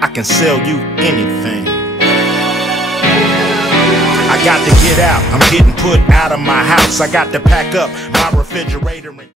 I can sell you anything. I got to get out. I'm getting put out of my house. I got to pack up my refrigerator.